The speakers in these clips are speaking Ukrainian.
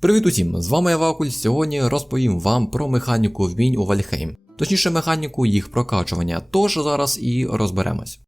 Привіт усім! З вами я Вакуль. Сьогодні розповім вам про механіку вмінь у Вальхейм, точніше механіку їх прокачування, тож зараз і розберемось.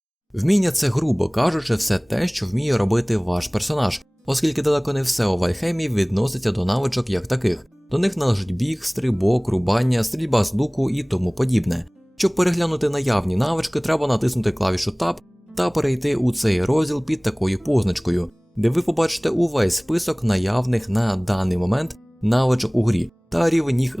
Вміння це, грубо кажучи, все те, що вміє робити ваш персонаж, оскільки далеко не все у Вальхеймі відноситься до навичок як таких. До них належить біг, стрибок, рубання, стрільба з луку і тому подібне. Щоб переглянути наявні навички, треба натиснути клавішу Tab та перейти у цей розділ під такою позначкою, де ви побачите увесь список наявних на даний момент навичок у грі та рівень їх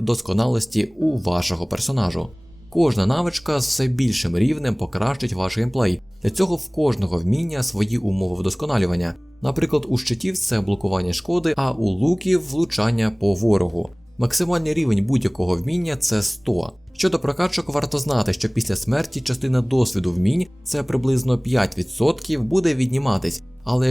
досконалості у вашого персонажу. Кожна навичка з все більшим рівнем покращить ваш геймплей. Для цього в кожного вміння свої умови вдосконалювання. Наприклад, у щитів це блокування шкоди, а у луків влучання по ворогу. Максимальний рівень будь-якого вміння це 100. Щодо прокачок, варто знати, що після смерті частина досвіду вмінь, це приблизно 5% буде відніматись, але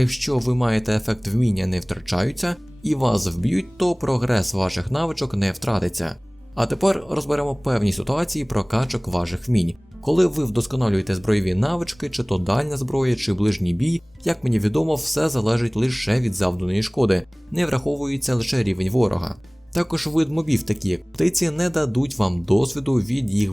якщо ви маєте ефект вміння не втрачаються і вас вб'ють, то прогрес ваших навичок не втратиться. А тепер розберемо певні ситуації прокачок ваших вмінь. Коли ви вдосконалюєте збройові навички, чи то дальня зброя, чи ближній бій, як мені відомо, все залежить лише від завданої шкоди, не враховується лише рівень ворога. Також вид мобів, такі як птиці, не дадуть вам досвіду від їх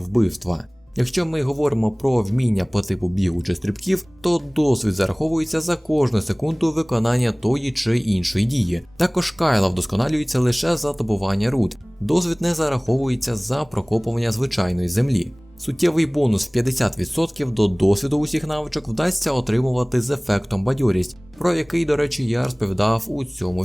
вбивства. Якщо ми говоримо про вміння по типу бігу чи стрибків, то досвід зараховується за кожну секунду виконання тої чи іншої дії. Також кайла вдосконалюється лише за добування руд, досвід не зараховується за прокопування звичайної землі. Суттєвий бонус в 50% до досвіду усіх навичок вдасться отримувати з ефектом бадьорість, про який, до речі, я розповідав у цьому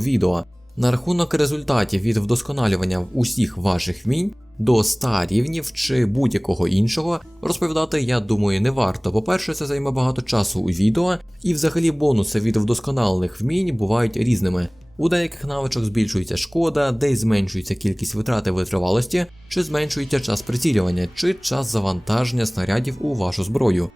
відео. На рахунок результатів від вдосконалювання усіх ваших вмінь до 100 рівнів чи будь-якого іншого розповідати, я думаю, не варто. По-перше, це займе багато часу у відео, і взагалі бонуси від вдосконалених вмінь бувають різними. У деяких навичок збільшується шкода, десь зменшується кількість витрати витривалості, чи зменшується час прицілювання, чи час завантаження снарядів у вашу зброю,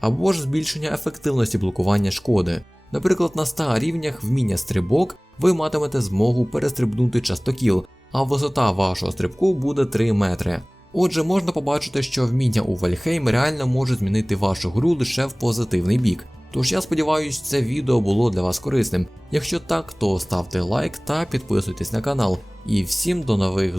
або ж збільшення ефективності блокування шкоди. Наприклад, на 100 рівнях вміння стрибок ви матимете змогу перестрибнути частокіл, а висота вашого стрибку буде 3 метри. Отже, можна побачити, що вміння у Вальхейм реально може змінити вашу гру лише в позитивний бік. Тож я сподіваюся, це відео було для вас корисним. Якщо так, то ставте лайк та підписуйтесь на канал. І всім до нових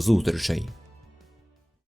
зустрічей.